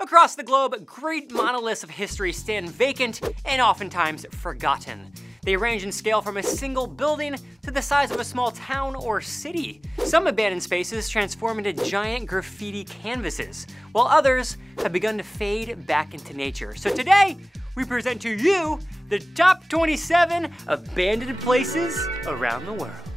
Across the globe, great monoliths of history stand vacant and oftentimes forgotten. They range in scale from a single building to the size of a small town or city. Some abandoned spaces transform into giant graffiti canvases, while others have begun to fade back into nature. So today, we present to you the top 27 abandoned places around the world.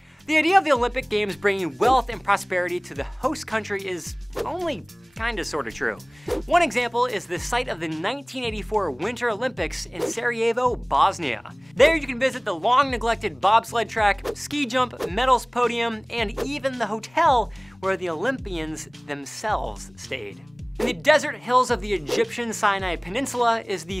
The idea of the Olympic Games bringing wealth and prosperity to the host country is only kinda sorta true. One example is the site of the 1984 Winter Olympics in Sarajevo, Bosnia. There you can visit the long neglected bobsled track, ski jump, medals podium, and even the hotel where the Olympians themselves stayed. In the desert hills of the Egyptian Sinai Peninsula is the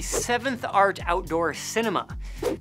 Seventh Art Outdoor Cinema.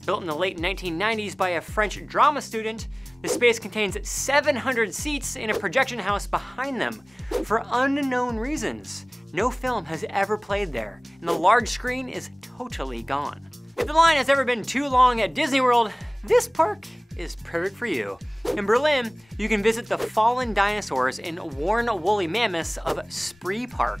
Built in the late 1990s by a French drama student, the space contains 700 seats in a projection house behind them. For unknown reasons, no film has ever played there, and the large screen is totally gone. If the line has ever been too long at Disney World, this park is perfect for you. In Berlin, you can visit the fallen dinosaurs and worn woolly mammoths of Spreepark.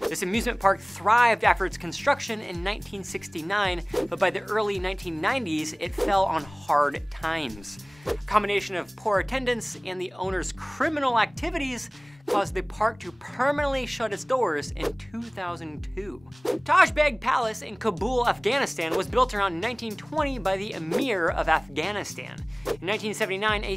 This amusement park thrived after its construction in 1969, but by the early 1990s, it fell on hard times. A combination of poor attendance and the owner's criminal activities caused the park to permanently shut its doors in 2002. Tajbeg Palace in Kabul, Afghanistan was built around 1920 by the Emir of Afghanistan. In 1979, a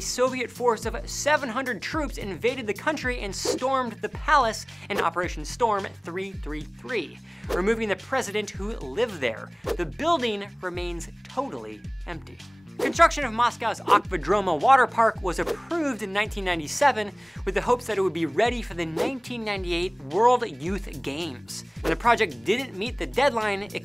Soviet force of 700 troops invaded the country and stormed the palace in Operation Storm 333, removing the president who lived there. The building remains totally empty. Construction of Moscow's Akvadroma water park was approved in 1997 with the hopes that it would be ready for the 1998 World Youth Games. When the project didn't meet the deadline, it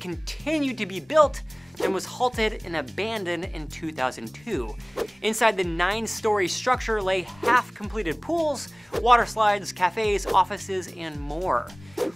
continued to be built and was halted and abandoned in 2002. Inside the nine-story structure lay half-completed pools, water slides, cafes, offices, and more.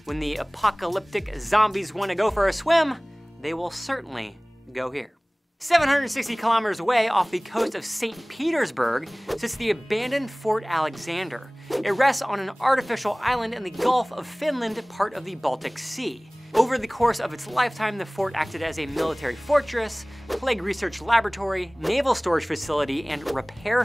When the apocalyptic zombies want to go for a swim, they will certainly go here. 760 kilometers away off the coast of St. Petersburg sits the abandoned Fort Alexander. It rests on an artificial island in the Gulf of Finland, part of the Baltic Sea. Over the course of its lifetime, the fort acted as a military fortress, plague research laboratory, naval storage facility, and repair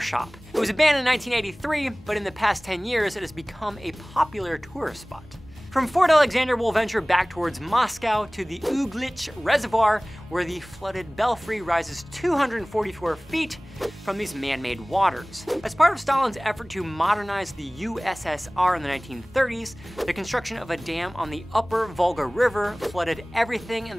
shop. It was abandoned in 1983, but in the past 10 years, it has become a popular tourist spot. From Fort Alexander, we'll venture back towards Moscow to the Uglich Reservoir, where the flooded belfry rises 244 feet from these man-made waters. As part of Stalin's effort to modernize the USSR in the 1930s, the construction of a dam on the upper Volga River flooded everything in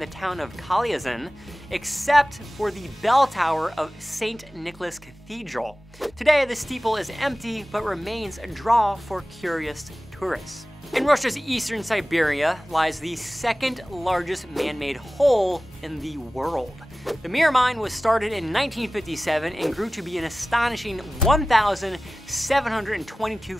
the town of Kalyazin, except for the bell tower of St. Nicholas Cathedral. Today, the steeple is empty, but remains a draw for curious tourists. In Russia's eastern Siberia lies the second largest man-made hole in the world. The Mir mine was started in 1957 and grew to be an astonishing 1,722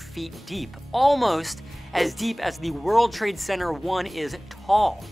feet deep, almost as deep as the World Trade Center 1 is tall,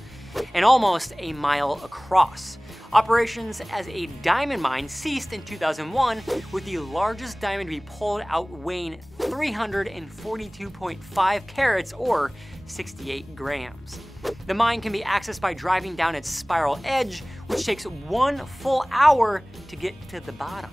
and almost a mile across. Operations as a diamond mine ceased in 2001, with the largest diamond to be pulled out weighing 342.5 carats or 68 grams. The mine can be accessed by driving down its spiral edge, which takes one full hour to get to the bottom.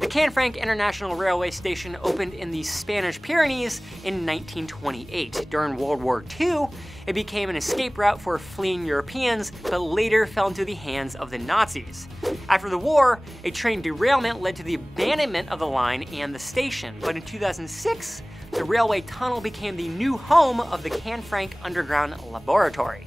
The Canfranc International Railway Station opened in the Spanish Pyrenees in 1928. During World War II, it became an escape route for fleeing Europeans, but later fell into the hands of the Nazis. After the war, a train derailment led to the abandonment of the line and the station, but in 2006, the railway tunnel became the new home of the Canfranc Underground Laboratory.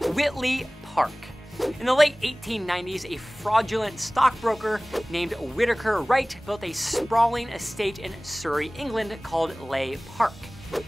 Witley Park. In the late 1890s, a fraudulent stockbroker named Whitaker Wright built a sprawling estate in Surrey, England called Lea Park.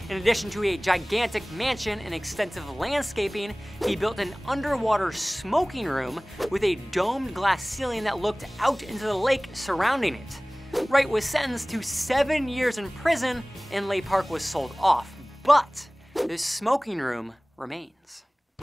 In addition to a gigantic mansion and extensive landscaping, he built an underwater smoking room with a domed glass ceiling that looked out into the lake surrounding it. Wright was sentenced to seven years in prison and Lea Park was sold off, but this smoking room remains.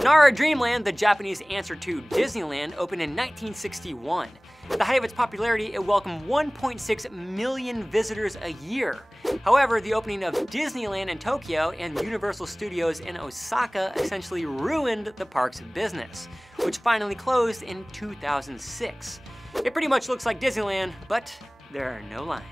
Nara Dreamland, the Japanese answer to Disneyland, opened in 1961. At the height of its popularity, it welcomed 1.6 million visitors a year. However, the opening of Disneyland in Tokyo and Universal Studios in Osaka essentially ruined the park's business, which finally closed in 2006. It pretty much looks like Disneyland, but there are no lines.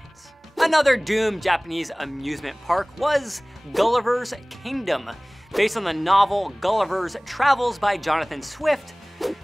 Another doomed Japanese amusement park was Gulliver's Kingdom. Based on the novel Gulliver's Travels by Jonathan Swift,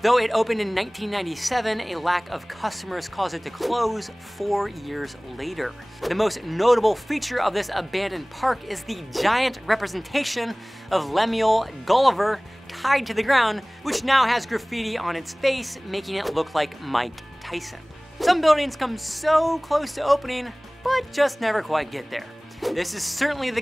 Though it opened in 1997, a lack of customers caused it to close four years later. The most notable feature of this abandoned park is the giant representation of Lemuel Gulliver tied to the ground, which now has graffiti on its face, making it look like Mike Tyson. Some buildings come so close to opening, but just never quite get there. This is certainly the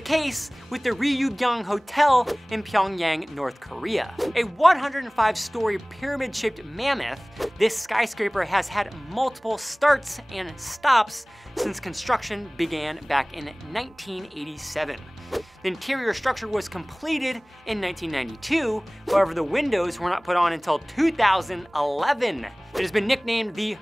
case with the Ryugyong Hotel in Pyongyang, North Korea. A 105-story pyramid-shaped mammoth, this skyscraper has had multiple starts and stops since construction began back in 1987. The interior structure was completed in 1992, however the windows were not put on until 2011. It has been nicknamed the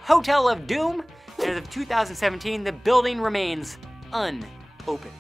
Hotel of Doom, and as of 2017, the building remains un opened.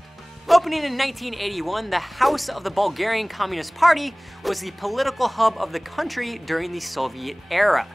Opening in 1981, the House of the Bulgarian Communist Party was the political hub of the country during the Soviet era.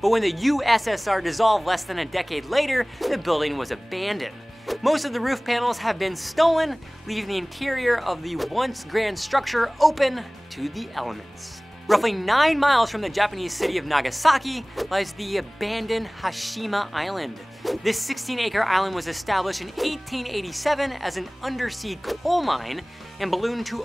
But when the USSR dissolved less than a decade later, the building was abandoned. Most of the roof panels have been stolen, leaving the interior of the once grand structure open to the elements. Roughly nine miles from the Japanese city of Nagasaki lies the abandoned Hashima Island. This 16 acre island was established in 1887 as an undersea coal mine and ballooned to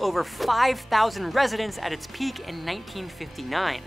over 5,000 residents at its peak in 1959.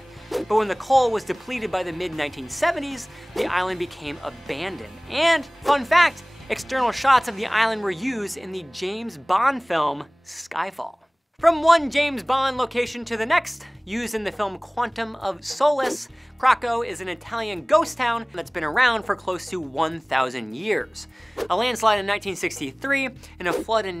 But when the coal was depleted by the mid 1970s, the island became abandoned. And, fun fact, external shots of the island were used in the James Bond film Skyfall. From one James Bond location to the next, used in the film Quantum of Solace, Craco is an Italian ghost town that's been around for close to 1,000 years. A landslide in 1963 and a flood in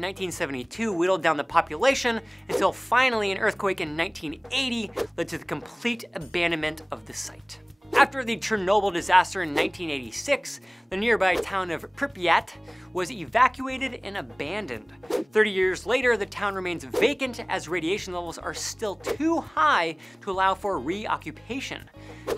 1972 whittled down the population until finally an earthquake in 1980 led to the complete abandonment of the site. After the Chernobyl disaster in 1986, the nearby town of Pripyat was evacuated and abandoned. 30 years later, the town remains vacant as radiation levels are still too high to allow for reoccupation.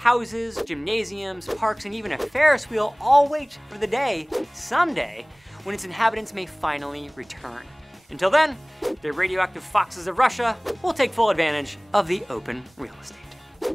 Houses, gymnasiums, parks, and even a Ferris wheel all wait for the day, someday, when its inhabitants may finally return. Until then, the radioactive foxes of Russia will take full advantage of the open real estate.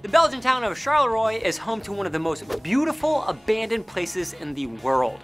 The Belgian town of Charleroi is home to one of the most beautiful abandoned places in the world.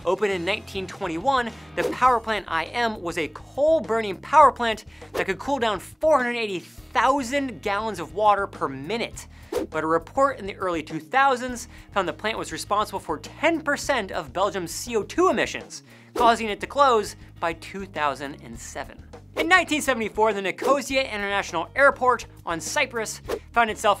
Opened in 1921, the power plant IM was a coal-burning power plant that could cool down 480,000 gallons of water per minute. But a report in the early 2000s found the plant was responsible for 10% of Belgium's CO2 emissions, causing it to close by 2007. In 1974, the Nicosia International Airport on Cyprus found itself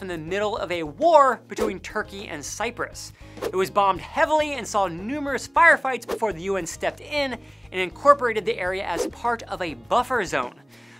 in the middle of a war between Turkey and Cyprus. It was bombed heavily and saw numerous firefights before the UN stepped in and incorporated the area as part of a buffer zone.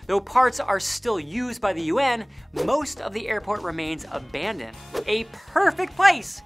Though parts are still used by the UN, most of the airport remains abandoned. A perfect place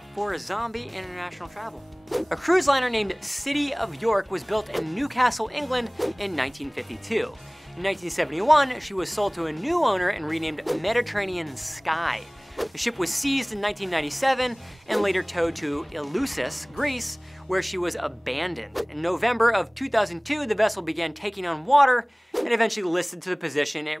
for zombie international travel. A cruise liner named City of York was built in Newcastle, England in 1952. In 1971, she was sold to a new owner and renamed Mediterranean Sky. The ship was seized in 1997 and later towed to Eleusis, Greece, where she was abandoned. In November of 2002, the vessel began taking on water and eventually listed to the position it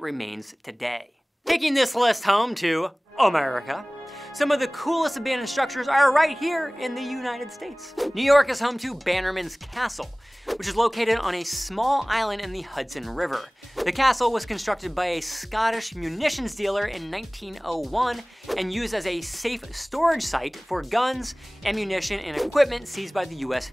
remains today. Taking this list home to America, some of the coolest abandoned structures are right here in the United States. New York is home to Bannerman's Castle, which is located on a small island in the Hudson River. The castle was constructed by a Scottish munitions dealer in 1901 and used as a safe storage site for guns, ammunition, and equipment seized by the US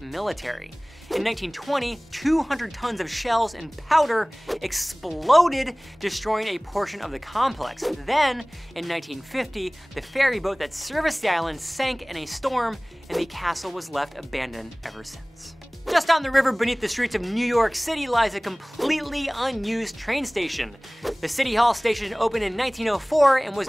military. In 1920, 200 tons of shells and powder exploded, destroying a portion of the complex. Then, in 1950, the ferry boat that serviced the island sank in a storm, and the castle was left abandoned ever since. Just down the river beneath the streets of New York City lies a completely unused train station. The City Hall station opened in 1904 and was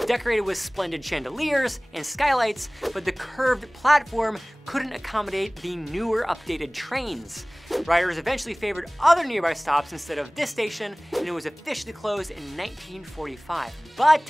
decorated with splendid chandeliers and skylights, but the curved platform couldn't accommodate the newer updated trains. Riders eventually favored other nearby stops instead of this station, and it was officially closed in 1945. But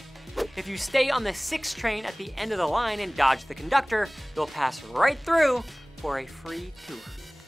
if you stay on the 6 train at the end of the line and dodge the conductor, you'll pass right through for a free tour.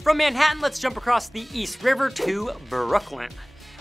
From Manhattan, let's jump across the East River to Brooklyn,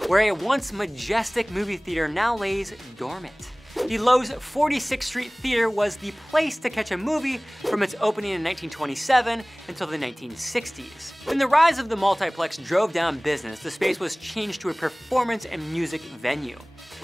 where a once majestic movie theater now lays dormant. The Loew's 46th Street Theater was the place to catch a movie from its opening in 1927 until the 1960s. When the rise of the multiplex drove down business, the space was changed to a performance and music venue.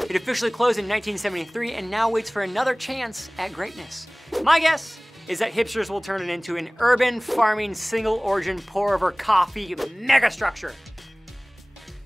It officially closed in 1973 and now waits for another chance at greatness. My guess is that hipsters will turn it into an urban farming single origin pour over coffee megastructure.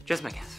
Just my guess.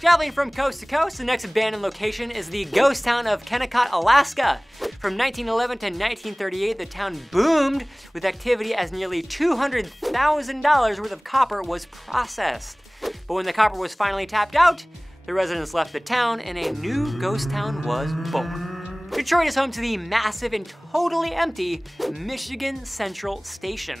Traveling from coast to coast, the next abandoned location is the ghost town of Kennecott, Alaska. From 1911 to 1938, the town boomed with activity as nearly $200,000 worth of copper was processed. But when the copper was finally tapped out, the residents left the town and a new ghost town was born. Detroit is home to the massive and totally empty Michigan Central Station.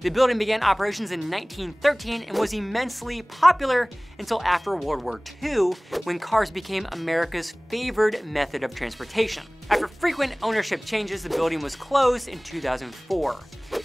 The building began operations in 1913 and was immensely popular until after World War II, when cars became America's favored method of transportation. After frequent ownership changes, the building was closed in 2004.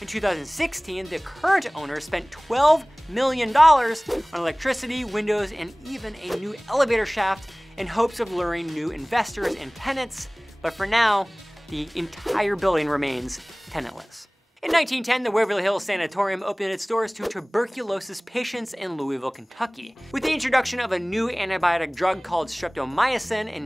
In 2016, the current owner spent $12 million on electricity, windows, and even a new elevator shaft in hopes of luring new investors and tenants but for now, the entire building remains tenantless. In 1910, the Waverly Hills Sanatorium opened its doors to tuberculosis patients in Louisville, Kentucky. With the introduction of a new antibiotic drug called streptomycin in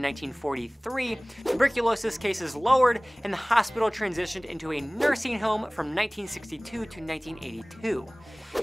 1943, tuberculosis cases lowered and the hospital transitioned into a nursing home from 1962 to 1982.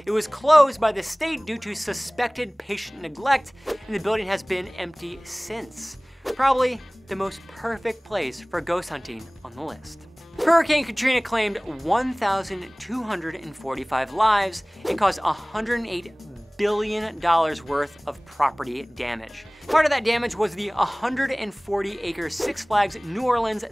It was closed by the state due to suspected patient neglect, and the building has been empty since. Probably the most perfect place for ghost hunting on the list. Hurricane Katrina claimed 1,245 lives and caused $108 billion worth of property damage. Part of that damage was the 140 acre Six Flags New Orleans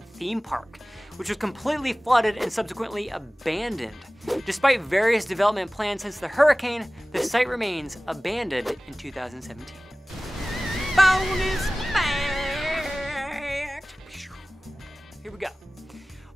theme park, which was completely flooded and subsequently abandoned. Despite various development plans since the hurricane, the site remains abandoned in 2017. Bonus fact! Here we go.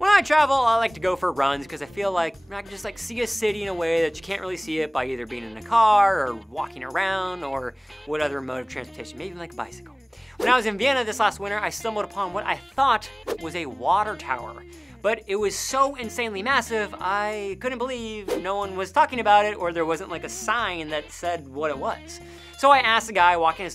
When I travel, I like to go for runs because I feel like I can just like see a city in a way that you can't really see it by either being in a car or walking around or what other mode of transportation, maybe like a bicycle. When I was in Vienna this last winter, I stumbled upon what I thought was a water tower. But it was so insanely massive, I couldn't believe no one was talking about it or there wasn't like a sign that said what it was. So I asked the guy walking his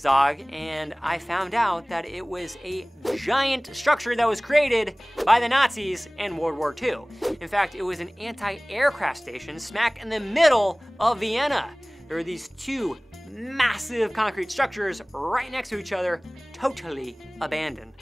dog, and I found out that it was a giant structure that was created by the Nazis in World War II. In fact, it was an anti-aircraft station smack in the middle of Vienna. There were these two massive concrete structures right next to each other, totally abandoned.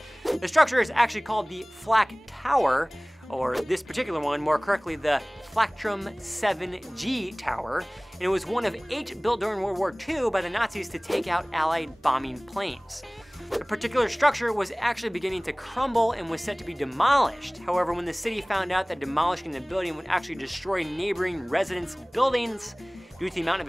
The structure is actually called the Flak Tower, or this particular one, more correctly, the Flakturm 7G Tower, and it was one of eight built during World War II by the Nazis to take out Allied bombing planes. The particular structure was actually beginning to crumble and was set to be demolished. However, when the city found out that demolishing the building would actually destroy neighboring residents' buildings, due to the amount of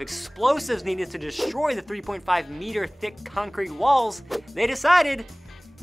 explosives needed to destroy the 3.5 meter thick concrete walls, they decided,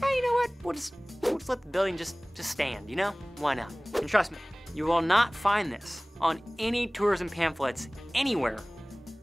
hey, you know what, we'll just, we'll just let the building just, just stand, you know? Why not? And trust me, you will not find this on any tourism pamphlets anywhere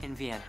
in Vienna.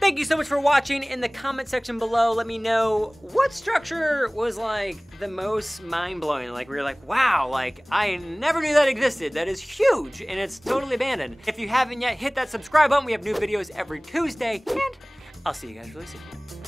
Thank you so much for watching. In the comment section below, let me know what structure was like the most mind-blowing. Like we were like, wow, like I never knew that existed. That is huge and it's totally abandoned. If you haven't yet, hit that subscribe button. We have new videos every Tuesday and I'll see you guys really soon.